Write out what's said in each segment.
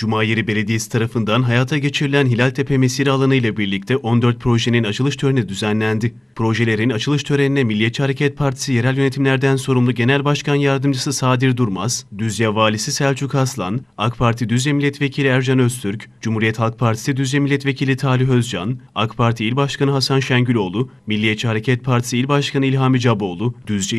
Cumayeri Belediyesi tarafından hayata geçirilen Hilaltepe Mesire alanı ile birlikte 14 projenin açılış töreni düzenlendi. Projelerin açılış törenine Milliyetçi Hareket Partisi yerel yönetimlerden sorumlu Genel Başkan Yardımcısı Sadir Durmaz, Düzce Valisi Selçuk Aslan, AK Parti Düzce Milletvekili Ercan Öztürk, Cumhuriyet Halk Partisi Düzce Milletvekili Talih Özcan, AK Parti İl Başkanı Hasan Şengüloğlu, Milliyetçi Hareket Partisi İl Başkanı İlhami Caboğlu, Düzce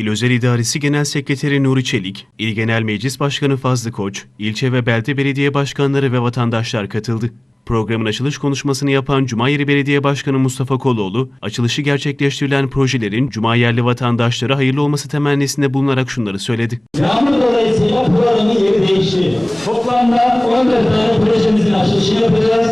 İl Özel İdaresi Genel Sekreteri Nuri Çelik, İl Genel Meclis Başkanı Fazlı Koç, ilçe ve belde belediye başkanları ve vatandaşlar katıldı. Programın açılış konuşmasını yapan Cumayeri Belediye Başkanı Mustafa Koloğlu, açılışı gerçekleştirilen projelerin Cuma yerli vatandaşlara hayırlı olması temennisinde bulunarak şunları söyledi. Yağmur dolayısıyla programın yeri değişti. Toplamda 14 tane projemizin açılışını yapacağız.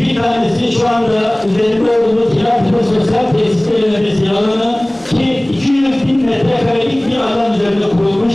Bir tanesi şu anda üzerinde olduğumuz Hilaltepe Sosyal Tesis Bölümlemesi alanı ki 200 bin metrekarelik bir alan üzerinde kurulmuş.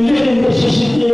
Üzerinde çeşitli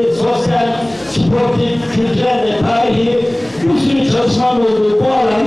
sportif, kültürel ve tarihi bir sürü çalışmanın olduğu bu alan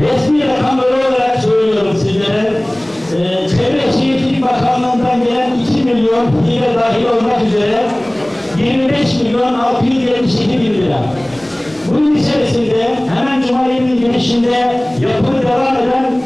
resmi rakamları olarak söylüyorum sizlere. Ee, Çevre Şehircilik Bakanlığı'ndan gelen 2 milyon hibe dahil olmak üzere 25 milyon 672 bin lira. Bunun içerisinde hemen Cumhuriyet'in girişinde yapımı devam eden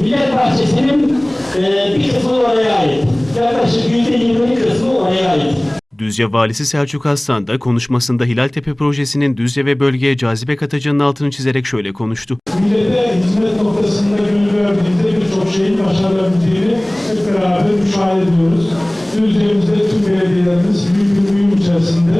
Millet Bahçesi'nin e, bir kısmı oraya ait. Yaklaşık %20'lik kısmı oraya ait. Düzce Valisi Selçuk Aslan da konuşmasında Hilaltepe projesinin Düzce ve bölgeye cazibe katacağının altını çizerek şöyle konuştu. millete hizmet noktasında gönül verdiğinde birçok şeyin başarabildiğini hep beraber müşahede ediyoruz. Düzce'mizde tüm belediyelerimiz büyük bir uyum içerisinde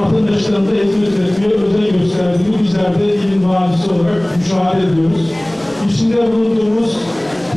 vatandaşlarında hizmet etmeye özen gösterdiğini bizler de ilin valisi olarak müşahede ediyoruz. İçinde bulunduğumuz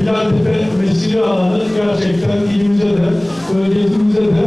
Hilaltepe mesire alanı gerçekten ilimize de, bölgemize de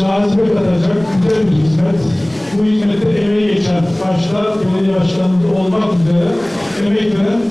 cazibe katacak güzel bir hizmet. Bu hizmette emeği geçen başta belediye başkanımız olmak üzere emek veren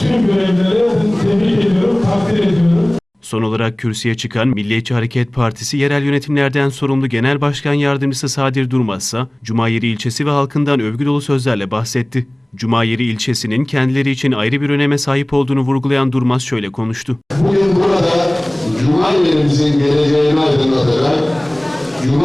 tüm görevlere tebrik ediyorum, takdir ediyorum. Son olarak kürsüye çıkan Milliyetçi Hareket Partisi yerel yönetimlerden sorumlu Genel Başkan Yardımcısı Sadir Durmaz ise Cumayeri ilçesi ve halkından övgü dolu sözlerle bahsetti. Cumayeri ilçesinin kendileri için ayrı bir öneme sahip olduğunu vurgulayan Durmaz şöyle konuştu. Bugün burada Cuma yerimizin geleceğini aydınlatacak,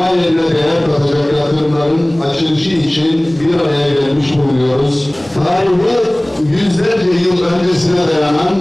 Yerine değer katacak yatırımların açılışı için bir araya gelmiş bulunuyoruz. Tarihi yüzlerce yıl öncesine dayanan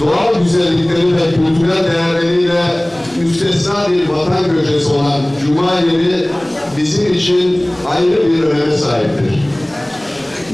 doğal güzellikleri ve kültürel değerleriyle müstesna bir vatan köşesi olan Cuma yeri bizim için ayrı bir öneme sahiptir.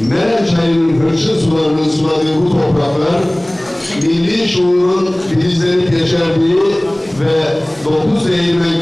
Meren çayının hırçın sularının suladığı bu topraklar, milli şuurun filizlenip yeşerdiği ve 9 Değirmen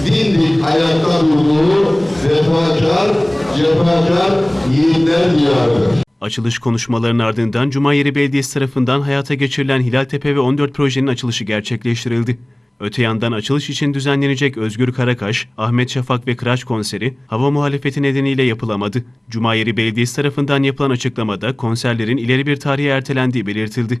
cefakar yiğitler diyarıdır. Açılış konuşmalarının ardından Cumayeri Belediyesi tarafından hayata geçirilen Hilaltepe ve 14 projenin açılışı gerçekleştirildi. Öte yandan açılış için düzenlenecek Özgür Karakaş, Ahmet Şafak ve Kıraç konseri hava muhalefeti nedeniyle yapılamadı. Cumayeri Belediyesi tarafından yapılan açıklamada konserlerin ileri bir tarihe ertelendiği belirtildi.